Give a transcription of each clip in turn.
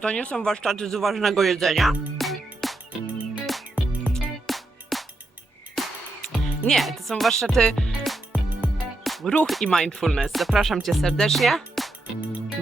to nie są warsztaty z uważnego jedzenia? Nie, to są warsztaty ruch i mindfulness. Zapraszam Cię serdecznie.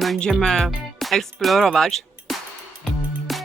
Będziemy eksplorować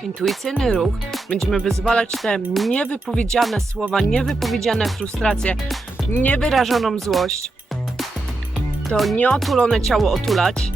intuicyjny ruch. Będziemy wyzwalać te niewypowiedziane słowa, niewypowiedziane frustracje, niewyrażoną złość. To nieotulone ciało otulać.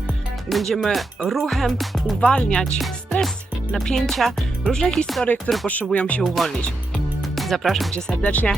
Będziemy ruchem uwalniać stres, napięcia, różne historie, które potrzebują się uwolnić. Zapraszam Cię serdecznie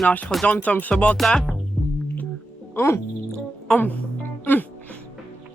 na nadchodzącą sobotę. Mm, om, mm.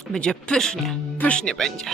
Będzie pysznie, pysznie będzie.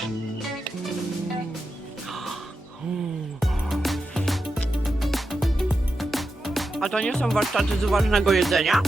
A to nie są warsztaty z uważnego jedzenia?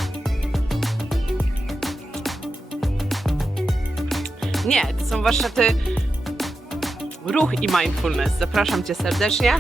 Nie, to są warsztaty ruch i mindfulness. Zapraszam Cię serdecznie.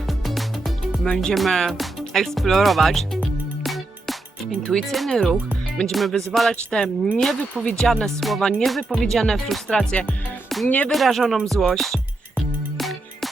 Będziemy eksplorować intuicyjny ruch. Będziemy wyzwalać te niewypowiedziane słowa, niewypowiedziane frustracje, niewyrażoną złość.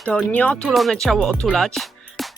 To nieotulone ciało otulać.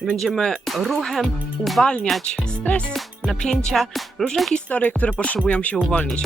Będziemy ruchem uwalniać stres, napięcia, różne historie, które potrzebują się uwolnić.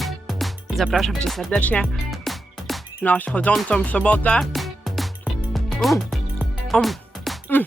Zapraszam Cię serdecznie na nadchodzącą sobotę. Mm, om, mm.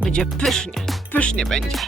Będzie pysznie, pysznie będzie.